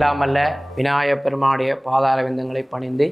இல்லாமல்ல விநாயக பெருமானுடைய பாதார விந்தங்களை பணிந்து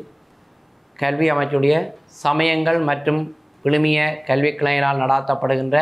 கல்வி அமைச்சுடைய சமயங்கள் மற்றும் விழுமிய கல்விக் கிளையினால் நடாத்தப்படுகின்ற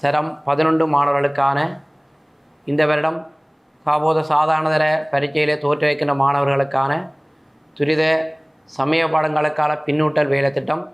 தரம் பதினொன்று மாணவர்களுக்கான இந்த வருடம் காபோத சாதாரணதர பரீட்சையிலே தோற்று வைக்கின்ற மாணவர்களுக்கான துரித சமய பாடங்களுக்கான பின்னூட்டல் வேலை திட்டம்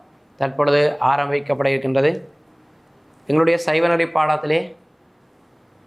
தற்பொழுது ஆரம்பிக்கப்பட இருக்கின்றது. எங்களுடைய சைவநெறி பாடத்திலே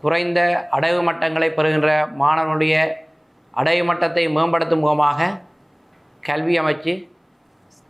குறைந்த அடைவு மட்டங்களை பெறுகின்ற மாணவனுடைய அடைவு மட்டத்தை மேம்படுத்தும் முகமாக கல்வி அமைச்சு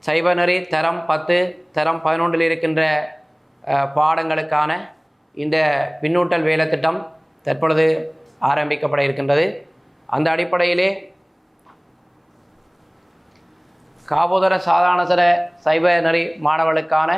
சைபநெறி தரம் பத்து தரம் பதினொன்றில் இருக்கின்ற பாடங்களுக்கான இந்த பின்னூட்டல் வேலை திட்டம் தற்பொழுது ஆரம்பிக்கப்பட இருக்கின்றது. அந்த அடிப்படையிலே காபோதர சாதாரணதர சைவ நெறி மாணவர்களுக்கான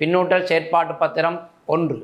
பின்னூட்டல் செயற்பாட்டு பத்திரம் ஒன்று.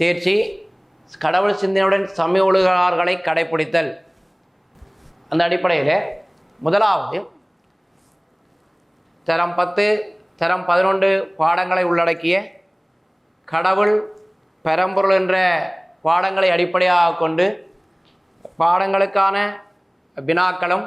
தேர்ச்சி கடவுள் சிந்தனையுடன் சமய ஒழுகார்களை கடைப்பிடித்தல். அந்த அடிப்படையில் முதலாவது தரம் பத்து தரம் பதினொன்று பாடங்களை உள்ளடக்கிய கடவுள் பெரம்பொருள் என்ற பாடங்களை அடிப்படையாக கொண்டு பாடங்களுக்கான வினாக்களும்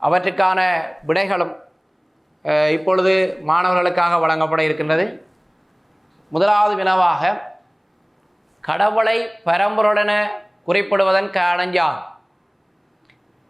அவற்றுக்கான விடைகளும் இப்பொழுது மாணவர்களுக்காக வழங்கப்பட இருக்கின்றது. முதலாவது வினாவாக கடவுளை பரம்பொருளென குறிப்பிடுவதன் காரணஞ்சான்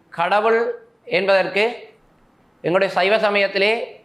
கடவுள் என்பதற்கு எங்களுடைய சைவ சமயத்திலே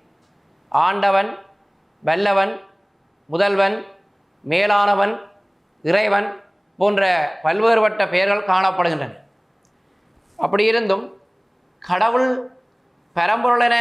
ஆண்டவன் வல்லவன் முதல்வன் மேலானவன் இறைவன் போன்ற பல்வேறுபட்ட பெயர்கள் காணப்படுகின்றன. அப்படி இருந்தும் கடவுள் பரம்பொருளென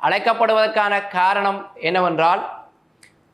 அழைக்கப்படுவதற்கான காரணம் என்னவென்றால்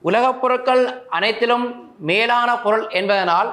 உலகப் பொருட்கள் அனைத்திலும் மேலான பொருள் என்பதனால்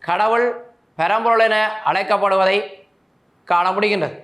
கடவுள் பெரம்பொருள் என அழைக்கப்படுவதை காண முடிகின்றது.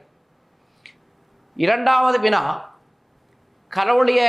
இரண்டாவது வினா கடவுளுடைய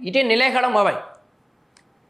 இரு நிலைகளும் எவை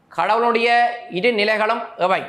கடவுளுடைய இரு நிலைகளும் எவை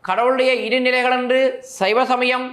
கடவுளுடைய இரு நிலைகள் என்று சைவ சமயம்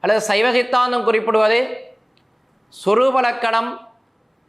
அல்லது சைவ சித்தாந்தம் குறிப்பிடுவது சொரூபலக்கணம்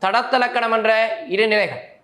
தடத்தலக்கணம் என்ற இரு நிலைகள்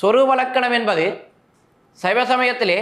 சொருவலக்கணம் என்பது சைவ சமயத்திலே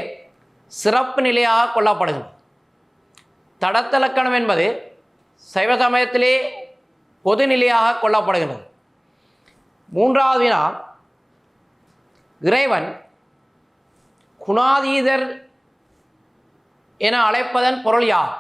சிறப்பு நிலையாக கொள்ளப்படுகிறது. தடத்தலக்கணம் என்பது சைவ சமயத்திலே பொது நிலையாக கொள்ளப்படுகின்றது மூன்றாவது வினா இறைவன் குணாதீதர் என அழைப்பதன் பொருள் யார்?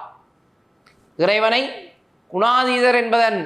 இறைவனை குணாதீதர் என்பதன்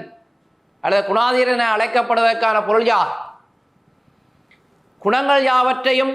அல்லது குணாதீதர் என அழைக்கப்படுவதற்கான பொருள் யார்? குணங்கள் யாவற்றையும்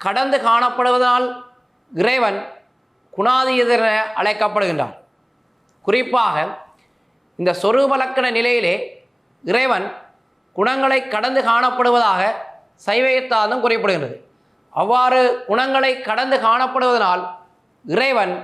கடந்து காணப்படுவதால் இறைவன் குணாதீதர் என அழைக்கப்படுகின்றார் குறிப்பாக இந்த சொரூபலக்கண நிலையிலே இறைவன் குணங்களை கடந்து காணப்படுவதாக சைவயத்தாதம் குறிப்பிடுகின்றது. அவ்வாறு குணங்களை கடந்து காணப்படுவதனால் இறைவன்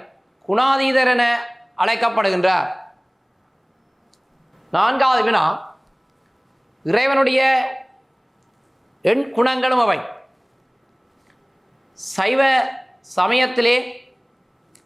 குணாதீதர் என அழைக்கப்படுகின்றார். நான்காவது வினா இறைவனுடைய எண் குணங்களும் அவை. சைவ சமயத்திலே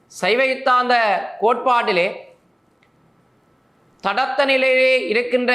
சைவ யுத்தாந்த கோட்பாட்டிலே தடத்த நிலையிலே இருக்கின்ற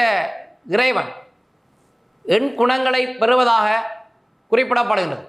இறைவன் எண் குணங்களை பெறுவதாக குறிப்பிடப்படுகின்றது.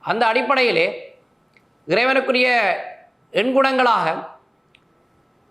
அந்த அடிப்படையிலே இறைவனுக்குரிய எண்குணங்களாக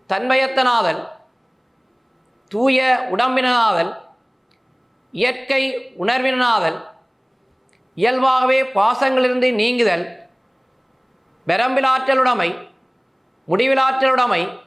தன்மயத்தனாதல் தூய உடம்பினாதல் இயற்கை உணர்வினாதல் இயல்பாகவே பாசங்களிலிருந்து நீங்குதல் பெரம்பிலாற்றலுடைமை முடிவிலாற்றலுடைமை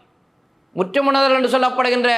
முற்றுமுணதல் என்று சொல்லப்படுகின்ற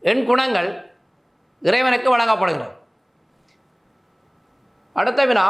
எண் குணங்கள் இறைவனுக்கு வழங்கப்படுகின்றன. அடுத்த வினா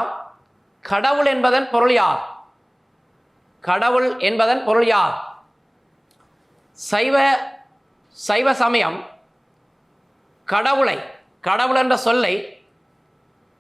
கடவுள் என்பதன் பொருள் யார்? கடவுள் என்பதன் பொருள் யார்? சைவ சைவ சமயம் கடவுளை கடவுள் என்ற சொல்லை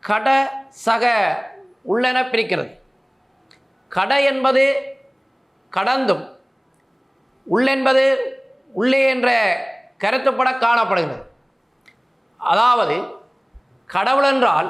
கட சக உள்ளென பிரிக்கிறது. கட என்பது கடந்தும் உள்ளென்பது உள்ளே என்ற கருத்துப்பட காணப்படுகிறது. அதாவது கடவுள் என்றால்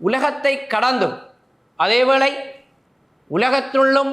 உலகத்தை கடந்தும் அதேவேளை உலகத்துள்ளும்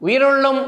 உயிருள்ளும்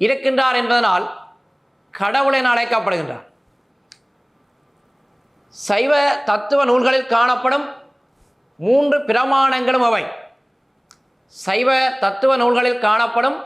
இருக்கின்றார் என்பதனால் கடவுள் என அழைக்கப்படுகின்றார். சைவ தத்துவ நூல்களில் காணப்படும் மூன்று பிரமாணங்களும் அவை. சைவ தத்துவ நூல்களில் காணப்படும்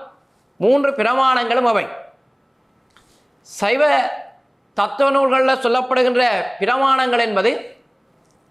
மூன்று பிரமாணங்களும் அவை. சைவ தத்துவ நூல்களில் சொல்லப்படுகின்ற பிரமாணங்கள் என்பது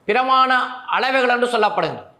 பிரமாண அளவைகள் என்று சொல்லப்படுகின்றன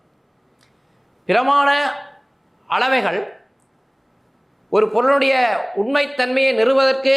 பிரமாண அளவைகள் ஒரு பொருளுடைய உண்மைத்தன்மையை நிறுவதற்கு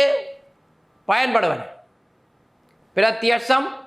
பயன்படுவன. பிரத்யட்சம்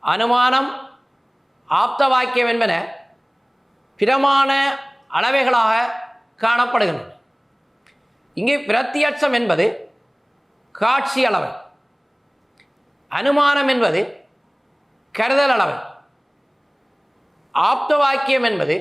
அனுமானம் ஆப்த வாக்கியம் என்பன பிரமாண அளவைகளாக காணப்படுகின்றன. இங்கே பிரத்தியட்சம் என்பது காட்சி அளவை. அனுமானம் என்பது கருதல் அளவை. ஆப்த வாக்கியம் என்பது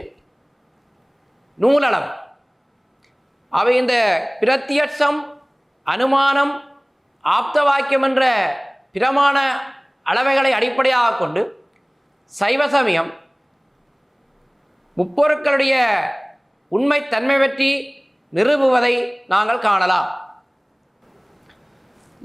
நூலளவு அவை இந்த பிரத்தியட்சம் அனுமானம் ஆப்த வாக்கியம் என்ற பிரமாண அளவைகளை அடிப்படையாக கொண்டு சைவ சமயம் முப்பொருட்களுடைய உண்மைத்தன்மை பற்றி நிறுவுவதை நாங்கள் காணலாம்.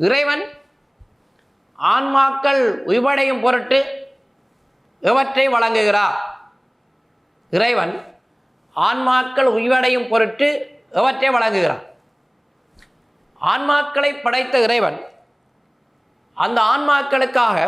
இறைவன் ஆன்மாக்கள் உய்வடையும் பொருட்டு எவற்றை வழங்குகிறார்? இறைவன் ஆன்மாக்கள் உய்வடையும் பொருட்டு எவற்றை வழங்குகிறார்? ஆன்மாக்களை படைத்த இறைவன் அந்த ஆன்மாக்களுக்காக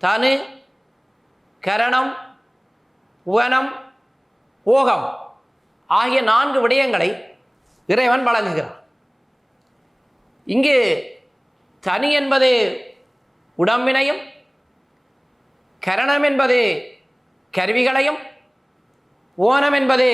தனு கரணம் உவனம் ஓகம் ஆகிய நான்கு விடயங்களை இறைவன் வழங்குகிறான் இங்கு தனி என்பது உடம்பினையும் கரணம் என்பது கருவிகளையும் ஓனம் என்பது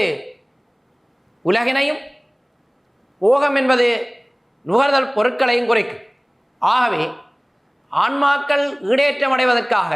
உலகினையும் ஓகம் என்பது நுகர்தல் பொருட்களையும் குறைக்கும். ஆகவே ஆன்மாக்கள் ஈடேற்றம் அடைவதற்காக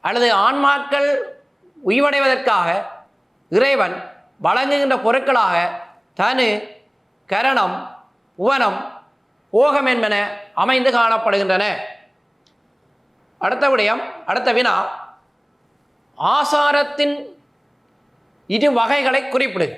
அல்லது ஆன்மாக்கள் உய்வடைவதற்காக இறைவன் வழங்குகின்ற பொருட்களாக தனு கரணம் உவனம் ஓகம் என்பன அமைந்து காணப்படுகின்றன. அடுத்த விடயம் அடுத்த வினா ஆசாரத்தின் இரு வகைகளை குறிப்பிடுக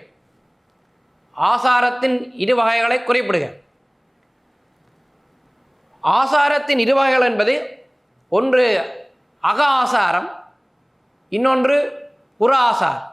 ஆசாரத்தின் இரு வகைகளை குறிப்பிடுக. ஆசாரத்தின் இரு வகைகள் என்பது ஒன்று அக ஆசாரம் இன்னொன்று புற ஆசாரம்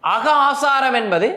அக ஆசாரம் என்பது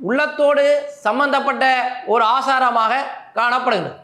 உள்ளத்தோடு சம்பந்தப்பட்ட ஒரு ஆசாரமாக காணப்படுகிறது.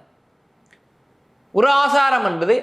புற ஆசாரம் என்பது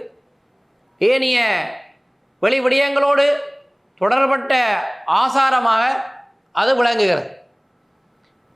ஏனைய வெளிவிடயங்களோடு தொடர்பட்ட ஆசாரமாக அது விளங்குகிறது.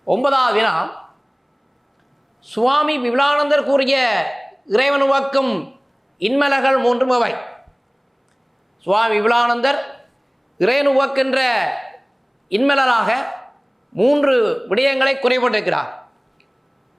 ஒன்பதாவது வினா சுவாமி விபுலானந்தர் கூறிய இறைவன் உவக்கும் இன்மலர்கள் மூன்றும் அவை. சுவாமி விவலானந்தர் இறைவன் உவக்கின்ற இன்மலராக மூன்று விடயங்களை குறைபட்டிருக்கிறார்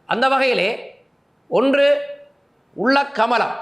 அந்த வகையிலே ஒன்று உள்ள கமலம்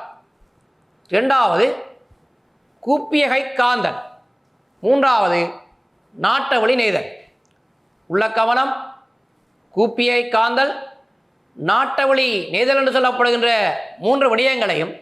இரண்டாவது கூப்பியகை காந்தன் மூன்றாவது நாட்ட வழி நெய்தல். உள்ள கவனம் கூப்பியை காந்தல் நாட்ட வழி நெய்தல் என்று சொல்லப்படுகின்ற மூன்று விடயங்களையும்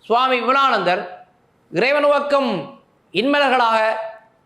சுவாமி விமலானந்தர் இறைவன் உவக்கும் இன்மலர்களாக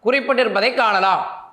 குறிப்பிட்டிருப்பதை காணலாம்.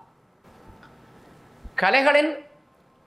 கலைகளின்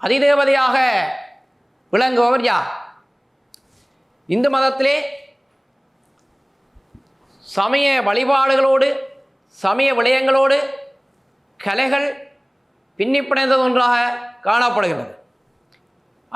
அதிதேவதையாக விளங்குபவர் யார்? இந்து மதத்திலே சமய வழிபாடுகளோடு சமய விடயங்களோடு கலைகள் பின்னிப்பிணைந்தது ஒன்றாக காணப்படுகிறது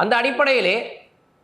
அந்த அடிப்படையிலே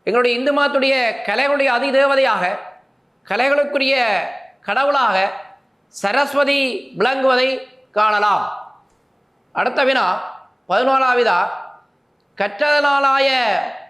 எங்களுடைய இந்து மதத்துடைய கலைகளுடைய அதிதேவதையாக கலைகளுக்குரிய கடவுளாக சரஸ்வதி விளங்குவதை காணலாம். அடுத்த வினா பதினோராவிதா கற்றதனாலாய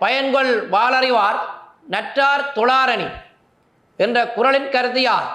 பயன்கொள் வாளறிவார் நற்றார் துளாரணி என்ற குரலின் கருத்து யார்?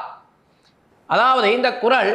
அதாவது இந்த குரல்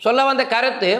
சொல்ல வந்த கருத்து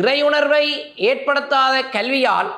இறையுணர்வை ஏற்படுத்தாத கல்வியால்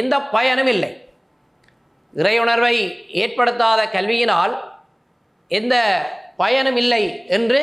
எந்த பயனும் இல்லை. இறையுணர்வை ஏற்படுத்தாத கல்வியினால் எந்த பயனும் இல்லை என்று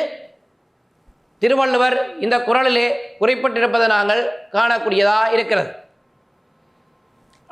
திருவள்ளுவர் இந்த குரலிலே குறிப்பிட்டிருப்பதை நாங்கள் காணக்கூடியதாக இருக்கிறது.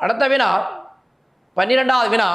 அடுத்த வினா பன்னிரெண்டாவது வினா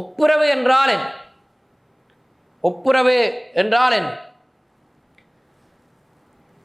ஒப்புரவு என்றால் என் ஒப்புரவு என்றால் என்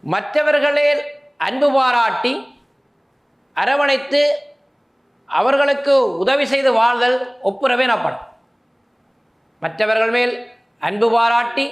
மற்றவர்களே அன்பு பாராட்டி அரவணைத்து அவர்களுக்கு உதவி செய்து வாழ்தல் ஒப்புரவே நாப்படும். மற்றவர்கள் மேல் அன்பு பாராட்டி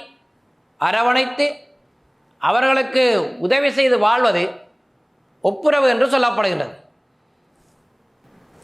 அரவணைத்து அவர்களுக்கு உதவி செய்து வாழ்வது ஒப்புரவு என்று சொல்லப்படுகின்றது.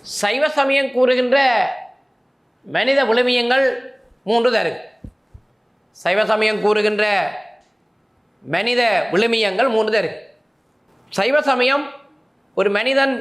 சைவ சமயம் கூறுகின்ற மனித விழுமியங்கள் மூன்று தரு. சைவ சமயம் கூறுகின்ற மனித விழுமியங்கள் மூன்று தரு. சைவ சமயம் ஒரு மனிதன்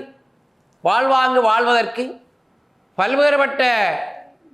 வாழ்வாங்கு வாழ்வதற்கு பல்வேறுபட்ட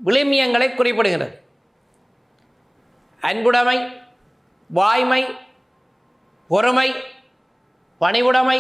விழுமியங்களை குறிப்பிடுகிறது. அன்புடைமை வாய்மை பொறுமை பணிவுடைமை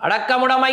அடக்கமுடைமை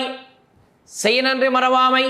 செய்நன்றி மறவாமை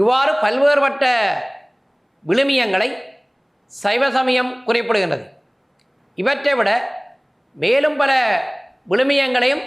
இவ்வாறு பல்வேறுபட்ட விழுமியங்களை சைவ சமயம் குறிப்பிடுகின்றது. இவற்றை விட மேலும் பல விழுமியங்களையும்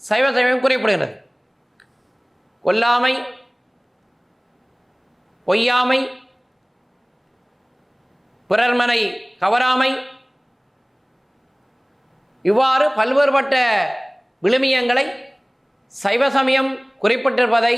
சைவ சமயம் குறிப்பிடுகின்றது கொல்லாமை பொய்யாமை பிறர்மனை கவராமை இவ்வாறு பல்வேறுபட்ட விழுமியங்களை சைவ சமயம் குறிப்பிட்டிருப்பதை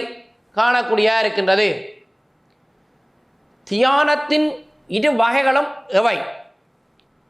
காணக்கூடிய இருக்கின்றது. தியானத்தின் இரு வகைகளும் எவை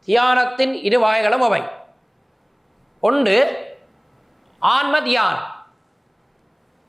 தியானத்தின் இரு வகைகளும் எவை ஒன்று ஆன்ம தியானம்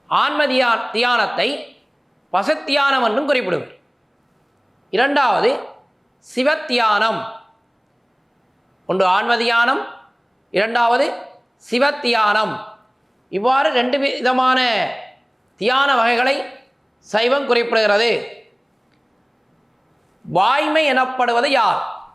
ஆன்ம தியா தியானத்தை பசத்தியானம் என்றும் குறிப்பிடுவர். இரண்டாவது சிவத்தியானம். ஒன்று ஆன்ம தியானம். இரண்டாவது சிவத்தியானம் இவ்வாறு ரெண்டு விதமான தியான வகைகளை சைவம் குறிப்பிடுகிறது. வாய்மை எனப்படுவது யார்?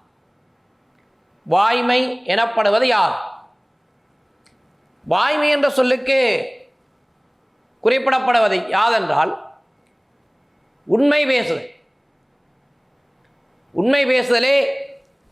வாய்மை எனப்படுவது யார்? வாய்மை என்ற சொல்லுக்கு குறிப்பிடப்படுவது யாதென்றால் உண்மை பேசுதல். உண்மை பேசுதலே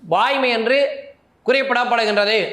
வாய்மை என்று குறிப்பிடப்படுகின்றது.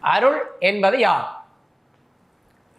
அருள் என்பது யார்?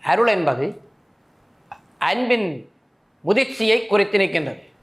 அருள் என்பது அன்பின் முதிர்ச்சியை குறித்து நிற்கின்றது.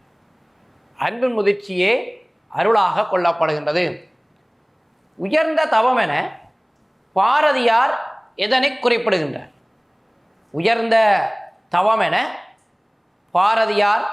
அன்பின் முதிர்ச்சியே அருளாக கொள்ளப்படுகின்றது. உயர்ந்த தவம் என பாரதியார் எதனை குறிப்பிடுகின்றார்? உயர்ந்த தவம் என பாரதியார்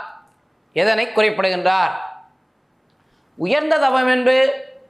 எதனை குறிப்பிடுகின்றார்? உயர்ந்த தவம் என்று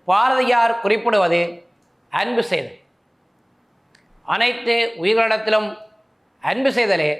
பாரதியார் குறிப்பிடுவது அன்பு செய்தல். அனைத்து உயிர்களிடத்திலும் அன்பு செய்தலே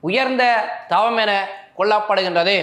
உயர்ந்த தவம் என கொள்ளப்படுகின்றது.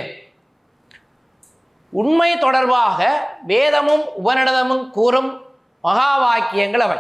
உண்மை தொடர்பாக வேதமும் உபநிடதமும் கூறும் மகா வாக்கியங்கள் அவை.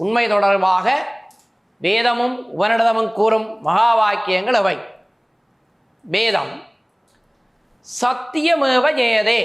உண்மை தொடர்பாக வேதமும் உபநிடதமும் கூறும் மகா வாக்கியங்கள் அவை வேதம். சத்தியமேவ ஏதே?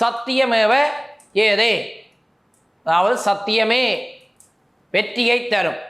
சத்தியமேவ ஏதே? அதாவது சத்தியமே வெற்றியை தரும்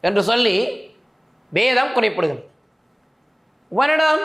என்று சொல்லி வேதம் குறிப்பிடுகிறது. உபனிடம்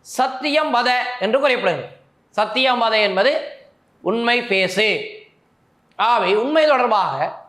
சத்தியம் வத என்று குறிப்பிடுகிறது. சத்தியம் வத என்பது உண்மை பேசு. ஆவை உண்மை தொடர்பாக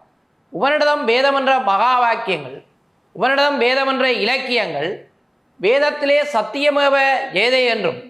உபனிடதம் வேதமென்ற மகா வாக்கியங்கள் உபனிடதம் வேதம் இலக்கியங்கள் வேதத்திலே சத்தியமேவ ஏதே என்றும்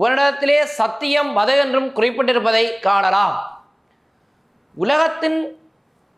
உபனிடத்திலே சத்தியம் வத என்றும் குறிப்பிட்டிருப்பதை காணலாம். உலகத்தின்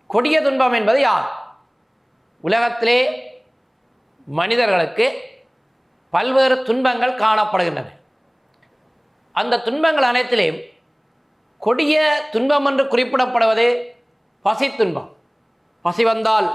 கொடிய துன்பம் என்பது யார்? உலகத்திலே மனிதர்களுக்கு பல்வேறு துன்பங்கள் காணப்படுகின்றன. அந்த துன்பங்கள் அனைத்திலேயும் கொடிய துன்பம் என்று குறிப்பிடப்படுவது பசி துன்பம். பசி வந்தால்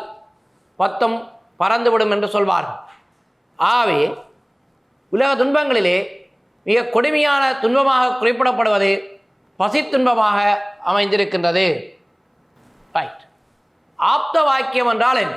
பத்தம் பறந்துவிடும் என்று சொல்வார்கள். ஆகவே உலக துன்பங்களிலே மிக கொடுமையான துன்பமாக குறிப்பிடப்படுவது பசி துன்பமாக அமைந்திருக்கின்றது. ரைட் ஆப்த வாக்கியம் என்றால் என்ன?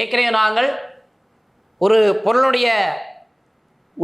ஏற்கனவே நாங்கள் ஒரு பொருளுடைய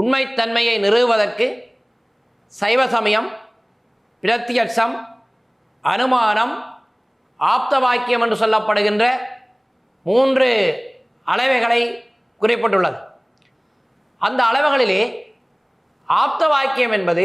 உண்மைத்தன்மையை நிறுவுவதற்கு சைவ சமயம் பிரத்யட்சம் அனுமானம் ஆப்த வாக்கியம் என்று சொல்லப்படுகின்ற மூன்று அளவைகளை குறிப்பிட்டுள்ளது. அந்த அளவுகளிலே ஆப்த வாக்கியம் என்பது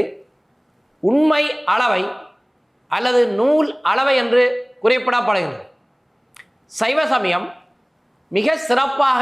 உண்மை அளவை அல்லது நூல் அளவை என்று குறிப்பிடப்படுகின்றது. சைவ சமயம் மிக சிறப்பாக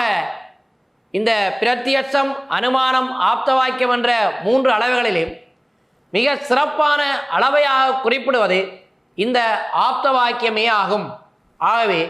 இந்த பிரத்யட்சம் அனுமானம் ஆப்த வாக்கியம் என்ற மூன்று அளவுகளிலும் மிக சிறப்பான அளவையாக குறிப்பிடுவது இந்த ஆப்த வாக்கியமே ஆகும். ஆகவே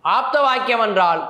ஆப்த வாக்கியம் என்றால்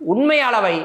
உண்மை அளவை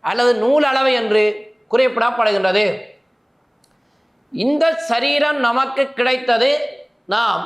அல்லது நூல் அளவை என்று குறிப்பிடப்படுகின்றது. இந்த சரீரம் நமக்கு கிடைத்தது நாம்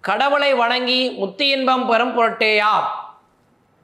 கடவுளை வணங்கி முத்தி இன்பம் பெறும் பொருட்டேயா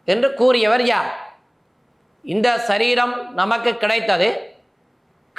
என்று கூறியவர் யார்? இந்த சரீரம் நமக்கு கிடைத்தது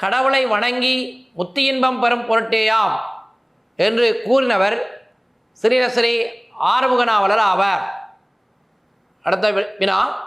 கடவுளை வணங்கி முத்தி இன்பம் பெறும் பொருட்டேயாம் என்று கூறினவர் ஸ்ரீரஸ்ரீ ஆறுமுகநாவலர் ஆவார். அடுத்த வினா.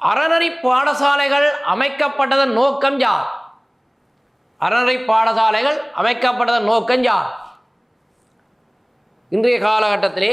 அறநெறி பாடசாலைகள் அமைக்கப்பட்டதன் நோக்கம் யார்? அறநெறி பாடசாலைகள் அமைக்கப்பட்டதன் நோக்கம் யார்? இன்றைய காலகட்டத்திலே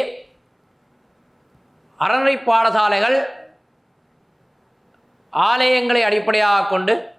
அறநெறி பாடசாலைகள் ஆலயங்களை அடிப்படையாக கொண்டு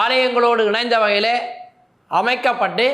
ஆலயங்களோடு இணைந்த வகையில் அமைக்கப்பட்டு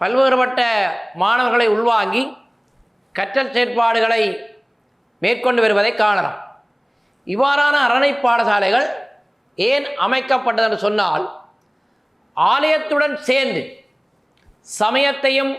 பல்வேறுபட்ட மாணவர்களை உள்வாங்கி கற்றல் செயற்பாடுகளை மேற்கொண்டு வருவதை காணலாம். இவ்வாறான அரணை பாடசாலைகள் ஏன் அமைக்கப்பட்டது என்று சொன்னால் ஆலயத்துடன் சேர்ந்து சமயத்தையும்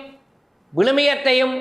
விழுமியத்தையும்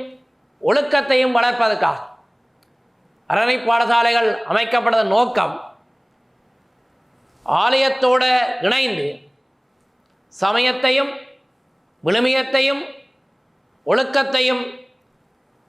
ஒழுக்கத்தையும் வளர்ப்பதற்காக அரணை பாடசாலைகள் அமைக்கப்பட்டதன் நோக்கம் ஆலயத்தோடு இணைந்து சமயத்தையும் விழுமியத்தையும் ஒழுக்கத்தையும்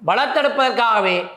வளர்த்தெடுப்பதற்காகவே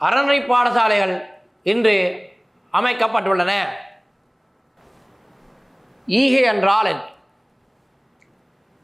அறநிலை பாடசாலைகள் இன்று அமைக்கப்பட்டுள்ளன. ஈகை என்றால் என்ன?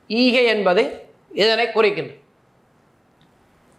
ஈகை என்பது இதனை குறிக்கின்றது.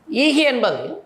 ஈகை என்பது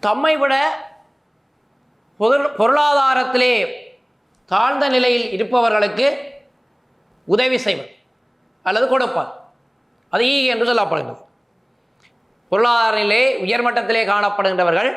தம்மை விட பொருள் பொருளாதாரத்திலே தாழ்ந்த நிலையில் இருப்பவர்களுக்கு உதவி செய்வது அல்லது கொடுப்பது. அது ஈ என்று சொல்லப்படுகிறது. பொருளாதார நிலை உயர்மட்டத்திலே காணப்படுகின்றவர்கள்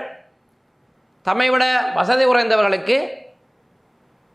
தம்மை விட வசதி குறைந்தவர்களுக்கு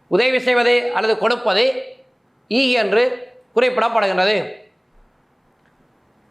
உதவி செய்வது அல்லது கொடுப்பது ஈ என்று குறிப்பிடப்படுகின்றது.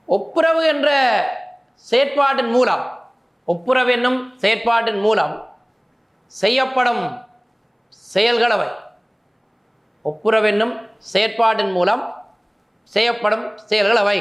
ஒப்புரவு என்ற செயற்பாட்டின் மூலம் ஒப்புரவு என்னும் செயற்பாட்டின் மூலம் செய்யப்படும் செயல்களவை. ஒப்புரவென்னும் செயற்பாட்டின் மூலம் செய்யப்படும் செயல்களவை.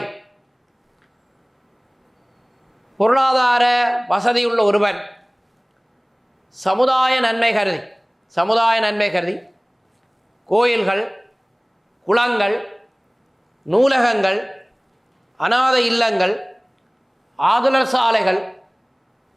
பொருளாதார வசதியுள்ள ஒருவன் சமுதாய நன்மை கருதி சமுதாய நன்மை கருதி கோயில்கள் குளங்கள் நூலகங்கள் அநாத இல்லங்கள் ஆதுலர் சாலைகள்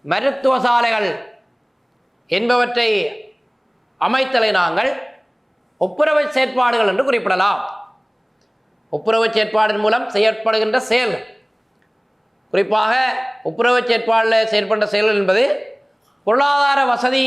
மருத்துவ சாலைகள் என்பவற்றை அமைத்தலை நாங்கள் ஒப்புரவு செயற்பாடுகள் என்று குறிப்பிடலாம். ஒப்புரவு செயற்பாடின் மூலம் செயற்படுகின்ற செயல்கள். குறிப்பாக ஒப்புரவு செயற்பாடில் செயற்பட்ட செயல்கள் என்பது பொருளாதார வசதி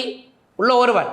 உள்ள ஒருவன்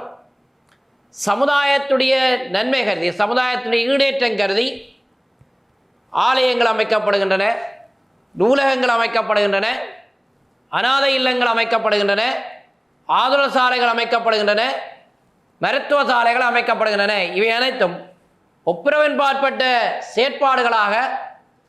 சமுதாயத்துடைய நன்மை கருதி சமுதாயத்துடைய ஈடேற்றம் கருதி ஆலயங்கள் அமைக்கப்படுகின்றன நூலகங்கள் அமைக்கப்படுகின்றன அனாதை இல்லங்கள் அமைக்கப்படுகின்றன ஆதரவு சாலைகள் அமைக்கப்படுகின்றன மருத்துவ சாலைகள் அமைக்கப்படுகின்றன. இவை அனைத்தும் ஒப்புரவின்பாற்பட்ட செயற்பாடுகளாக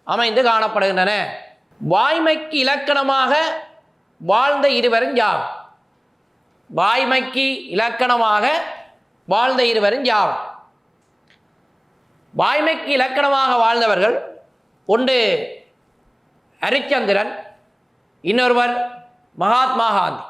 அமைந்து காணப்படுகின்றன. வாய்மைக்கு இலக்கணமாக வாழ்ந்த இருவரும் யார்? வாய்மைக்கு இலக்கணமாக வாழ்ந்த இருவரும் யார்? வாய்மைக்கு இலக்கணமாக வாழ்ந்தவர்கள் ஒன்று ஹரிச்சந்திரன் இன்னொருவர் மகாத்மா காந்தி.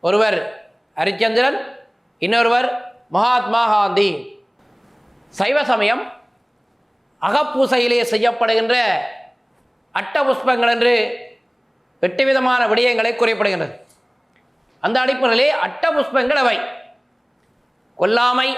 ஒருவர் ஹரிச்சந்திரன் இன்னொருவர் மகாத்மா காந்தி. சைவ சமயம் அகப்பூசையிலே செய்யப்படுகின்ற அட்டபுஷ்பங்கள் என்று எட்டு விதமான விடயங்களை குறிப்பிடுகின்றது. அந்த அடிப்படையிலே அட்டபுஷ்பங்கள் அவை. கொல்லாமை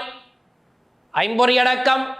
ஐம்பொறியடக்கம்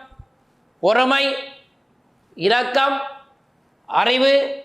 பொறுமை இரக்கம் அறிவு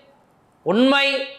உண்மை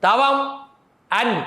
தவம் அன்பு.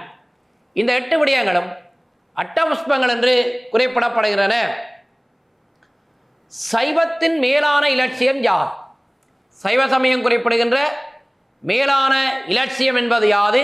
இந்த எட்டு விடயங்களும் அட்டபுஷ்பங்கள் என்று குறிப்பிடப்படுகின்றன சைவத்தின் மேலான இலட்சியம் யார்? சைவ சமயம் குறிப்பிடுகின்ற மேலான இலட்சியம் என்பது யாது?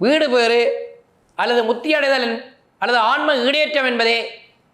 வீடு பேறு அல்லது முத்தியடைதல் அல்லது ஆன்ம ஈடேற்றம் என்பதே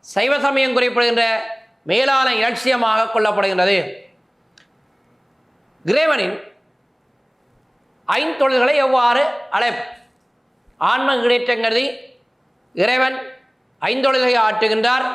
சைவ சமயம் குறிப்பிடுகின்ற மேலான இலட்சியமாக கொள்ளப்படுகின்றது. இறைவனின் ஐந்தொழில்களை எவ்வாறு அழைப்பு ஆன்ம ஈடேற்றங்கிறது இறைவன் ஐந்தொழில்களை ஆற்றுகின்றார்.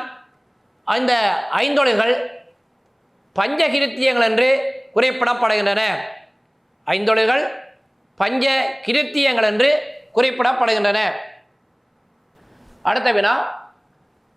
அந்த ஐந்தொழில்கள் பஞ்சகிருத்தியங்கள் என்று குறிப்பிடப்படுகின்றன. ஐந்தொழில்கள் பஞ்ச கிருத்தியங்கள் என்று குறிப்பிடப்படுகின்றன. அடுத்த வினா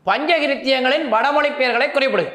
பஞ்சகிருத்தியங்களின் வடமொழி பெயர்களை குறிப்பிடு.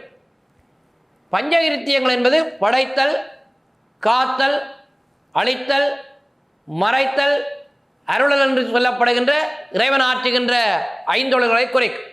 பஞ்சகிருத்தியங்கள் என்பது படைத்தல் காத்தல் அழித்தல் மறைத்தல் அருளல் என்று சொல்லப்படுகின்ற இறைவன் ஆற்றுகின்ற ஐந்தொழில்களை குறைக்கும்.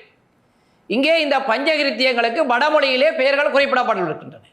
இங்கே இந்த பஞ்சகிருத்தியங்களுக்கு வடமொழியிலே பெயர்கள் குறிப்பிடப்பட்டிருக்கின்றன.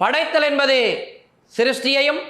படைத்தல் என்பது சிருஷ்டியையும்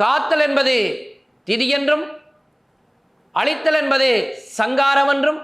காத்தல் என்பது திதி என்றும் அழித்தல் என்பது சங்காரம் என்றும்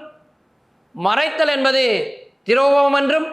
மறைத்தல் என்பது திரோபம் என்றும்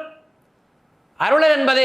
அருளல் என்பது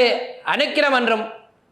அனுக்கிரம் என்றும்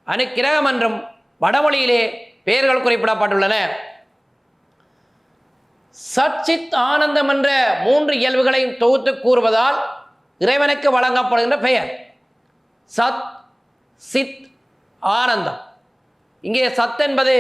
அனுக்கிரகம் என்றும் வடமொழியிலே பெயர்கள் குறிப்பிடப்பட்டுள்ளன. சச்சித் ஆனந்தம் என்ற மூன்று இயல்புகளையும் தொகுத்து கூறுவதால் இறைவனுக்கு வழங்கப்படுகின்ற பெயர். சத் சித் ஆனந்தம். இங்கே சத் என்பது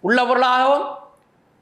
உள்ள பொருளாகவும்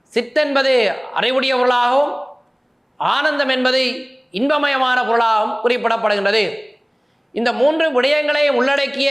சித் என்பது அறிவுடையவர்களாகவும் பொருளாகவும் ஆனந்தம் என்பது இன்பமயமான பொருளாகவும் குறிப்பிடப்படுகின்றது. இந்த மூன்று விடயங்களை உள்ளடக்கிய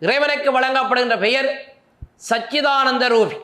இறைவனுக்கு வழங்கப்படுகின்ற பெயர் சச்சிதானந்த ரூபி.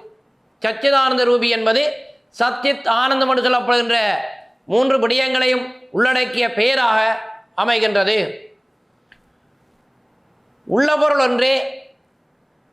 சச்சிதானந்த ரூபி என்பது சத்தித் ஆனந்தம் என்று சொல்லப்படுகின்ற மூன்று விடயங்களையும் உள்ளடக்கிய பெயராக அமைகின்றது. உள்ள பொருள் ஒன்றே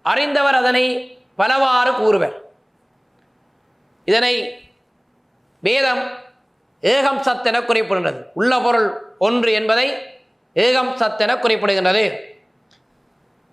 அறிந்தவர் அதனை பலவாறு கூறுவர். இதனை வேதம் ஏகம் சத்தென குறிப்பிடுகின்றது. உள்ள பொருள் ஒன்று என்பதை ஏகம் சத்தென குறிப்பிடுகின்றது.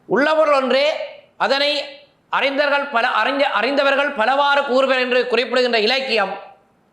உள்ள பொருள் ஒன்றே அதனை அறிந்தர்கள் பல அறிஞ அறிந்தவர்கள் பலவாறு கூறுவர் என்று குறிப்பிடுகின்ற இலக்கியம்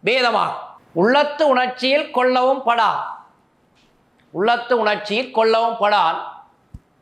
வேதமா உள்ளத்து உணர்ச்சியில் கொள்ளவும் படா உள்ளத்து உணர்ச்சியில் கொள்ளவும் படான்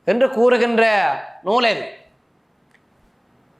என்று கூறுகின்ற நூல் எது?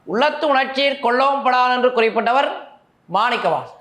உள்ளத்து உணர்ச்சியில் கொள்ளவும் படான் என்று குறிப்பிட்டவர் மாணிக்கவாசகர்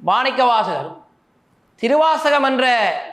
மாணிக்கவாசகர் திருவாசகம் என்ற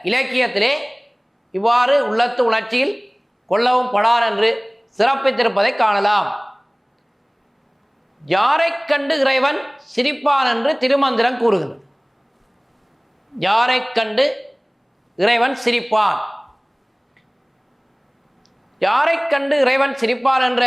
இலக்கியத்திலே இவ்வாறு உள்ளத்து உணர்ச்சியில் கொள்ளவும் படார் என்று சிறப்பித்திருப்பதை காணலாம். யாரை கண்டு இறைவன் சிரிப்பான் என்று திருமந்திரம் கூறுகிறது? யாரை கண்டு இறைவன் சிரிப்பான்? யாரை கண்டு இறைவன் சிரிப்பான் என்ற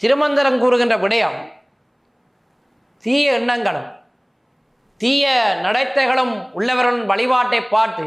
திருமந்திரம் கூறுகின்ற விடயம் தீய எண்ணங்களும் தீய நடத்தைகளும் உள்ளவர்களின் வழிபாட்டை பார்த்து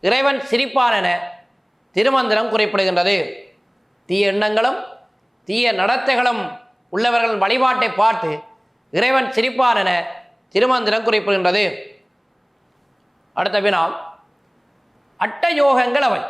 இறைவன் சிரிப்பான் என திருமந்திரம் குறிப்பிடுகின்றது. தீய எண்ணங்களும் தீய நடத்தைகளும் உள்ளவர்களின் வழிபாட்டை பார்த்து இறைவன் சிரிப்பான் என திருமந்திரம் குறிப்பிடுகின்றது. அடுத்த வினா அட்ட யோகங்கள் அவை.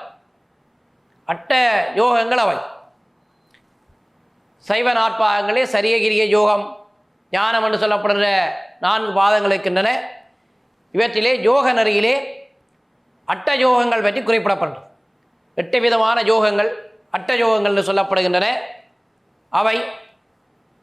அட்ட யோகங்கள் அவை. சைவ நாற்பாகங்களே சரியகிரிய யோகம் ஞானம் என்று சொல்லப்படுகிற நான்கு பாதங்கள் இருக்கின்றன. இவற்றிலே யோக நெறியிலே அட்ட யோகங்கள் பற்றி குறிப்பிடப்படுகிறது. எட்டு விதமான யோகங்கள் அட்ட யோகங்கள் என்று சொல்லப்படுகின்றன. அவை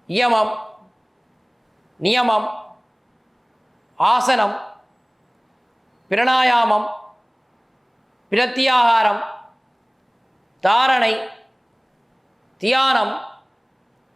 இயமம் நியமம் ஆசனம் பிரணாயாமம் பிரத்தியாகாரம் தாரணை தியானம்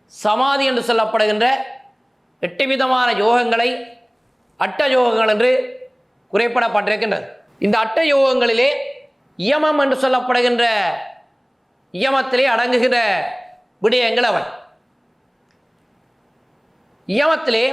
சமாதி என்று சொல்லப்படுகின்ற எட்டு விதமான யோகங்களை அட்ட யோகங்கள் என்று குறைப்படப்பட்டிருக்கின்றது. இந்த அட்ட யோகங்களிலே இயமம் என்று சொல்லப்படுகின்ற இயமத்திலே அடங்குகிற விடயங்கள் அவை. இயமத்திலே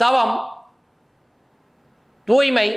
தவம் தூய்மை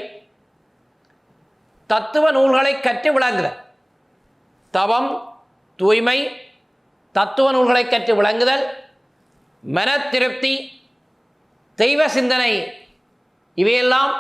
தத்துவ நூல்களை கற்று விளங்குதல். தவம் தூய்மை தத்துவ நூல்களை கற்று விளங்குதல் மன திருப்தி தெய்வ சிந்தனை இவையெல்லாம்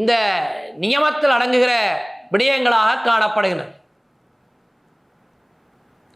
இந்த நியமத்தில் அடங்குகிற விடயங்களாக காணப்படுகின்றன.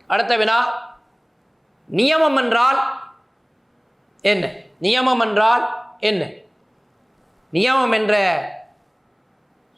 அடுத்த வினா நியமம் என்றால் என்ன? நியமம் என்றால் என்ன? நியமம் என்ற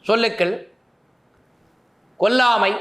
சொல்லுக்கள் கொல்லாமை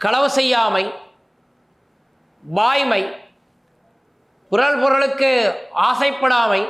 களவு செய்யாமை வாய்மை புரள் பொருளுக்கு ஆசைப்படாமை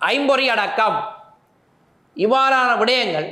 ஐம்பொறி அடக்கம் இவ்வாறான விடயங்கள்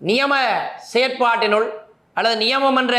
நியம செயற்பாட்டினுள் அல்லது நியமம் என்ற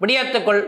விடயத்துக்குள்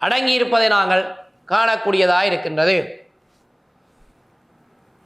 அடங்கியிருப்பதை நாங்கள் காணக்கூடியதாக இருக்கின்றது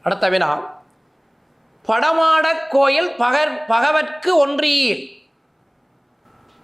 அடுத்த வினா படமாடக் கோயில் பகர் பகவற்கு ஒன்றியில்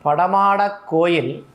படமாடக் கோயில்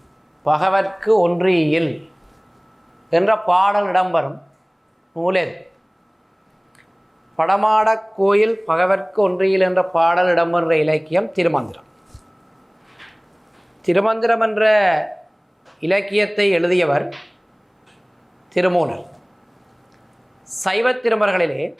பகவற்கு ஒன்றியில் என்ற பாடல் இடம்பெறும் நூலேது படமாடக் கோயில் பகவற்கு ஒன்றியில் என்ற பாடல் இடம்பெறுகிற இலக்கியம் திருமந்திரம். திருமந்திரம் என்ற இலக்கியத்தை எழுதியவர் திருமூலர். சைவ திருமறைகளிலே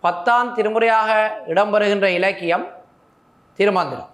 பத்தாம் திருமுறையாக இடம்பெறுகின்ற இலக்கியம் திருமந்திரம்.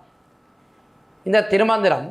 இந்த திருமந்திரம்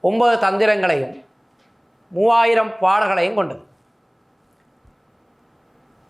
ஒன்பது தந்திரங்களையும் மூவாயிரம் பாடல்களையும் கொண்டது.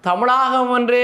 தமிழாகம் என்று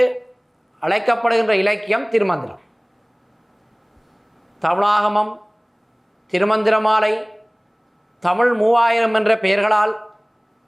அழைக்கப்படுகின்ற இலக்கியம் திருமந்திரம். தமிழாகமம் திருமந்திரமாலை தமிழ் மூவாயிரம் என்ற பெயர்களால்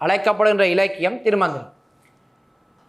அழைக்கப்படுகின்ற இலக்கியம் திருமந்திரம்.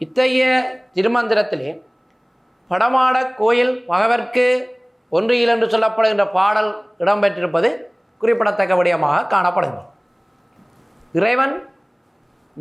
இத்தகைய திருமந்திரத்திலே படமாட கோயில் பகவர்க்கு ஒன்றியில் என்று சொல்லப்படுகின்ற பாடல் இடம்பெற்றிருப்பது குறிப்பிடத்தக்க விடயமாக காணப்படுகிறது. இறைவன்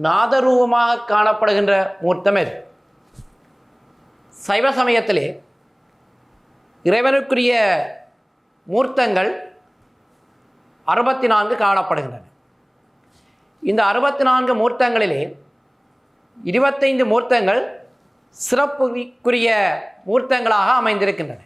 நாதரூபமாக காணப்படுகின்ற மூர்த்தம் எது? சைவ சமயத்திலே இறைவனுக்குரிய மூர்த்தங்கள் அறுபத்தி நான்கு காணப்படுகின்றன. இந்த அறுபத்தி நான்கு மூர்த்தங்களிலே இருபத்தைந்து மூர்த்தங்கள் சிறப்புக்குரிய மூர்த்தங்களாக அமைந்திருக்கின்றன.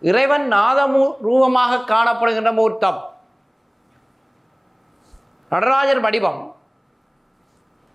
இறைவன் நாதமூ ரூபமாக காணப்படுகின்ற மூர்த்தம். நடராஜர் வடிவம்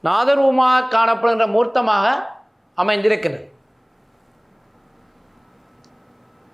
நாதரூபமாக காணப்படுகின்ற மூர்த்தமாக அமைந்திருக்கின்றது.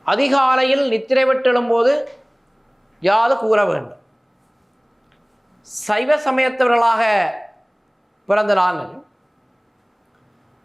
அதிகாலையில் நித்திரை விட்டெழும்போது யாது கூற வேண்டும். சைவ சமயத்தவர்களாக பிறந்த நாங்கள்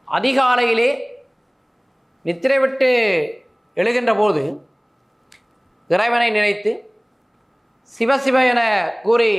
அதிகாலையிலே நித்திரை விட்டு எழுகின்ற போது இறைவனை நினைத்து சிவசிவ என கூறி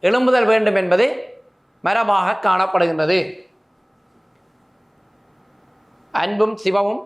எழும்புதல் வேண்டும் என்பது மரபாக காணப்படுகின்றது. அன்பும் சிவமும்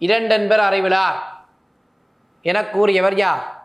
இரண்டென்பர் அறிவிலார் என கூறியவர் யார்?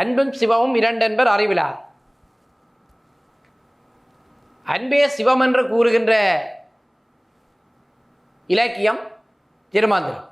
அன்பும் சிவமும் இரண்டென்பர் அறிவிலார் அன்பே சிவம் என்று கூறுகின்ற இலக்கியம் திருமாந்திரம்.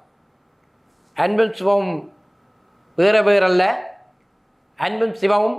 அன்பும் சிவமும் வேற வேறல்ல. அன்பும் சிவமும்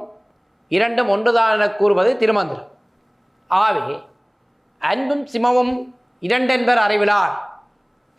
இரண்டும் ஒன்றுதான் என கூறுவது திருமந்திரம். ஆகவே அன்பும் சிவமும் இரண்டென்பர் அறிவிலார்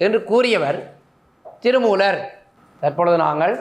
என்று கூறியவர் திருமூலர். தற்பொழுது நாங்கள்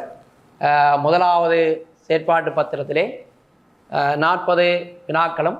முதலாவது செயற்பாட்டு பத்திரத்திலே நாற்பது வினாக்களும்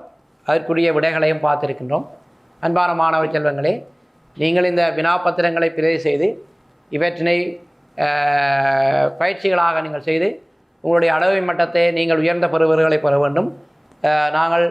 அதற்குரிய விடைகளையும் பார்த்திருக்கின்றோம். அன்பான மாணவ செல்வங்களே நீங்கள் இந்த வினாப்பத்திரங்களை பிரதி செய்து இவற்றினை பயிற்சிகளாக நீங்கள் செய்து உங்களுடைய அளவை மட்டத்தை நீங்கள் உயர்ந்த பெறுவர்களை பெற வேண்டும். நாங்கள்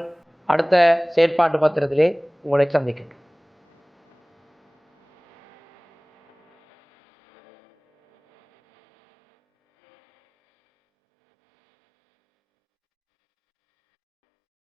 அடுத்த செயற்பாட்டு பத்திரத்திலே உங்களை சந்திக்கின்றோம்.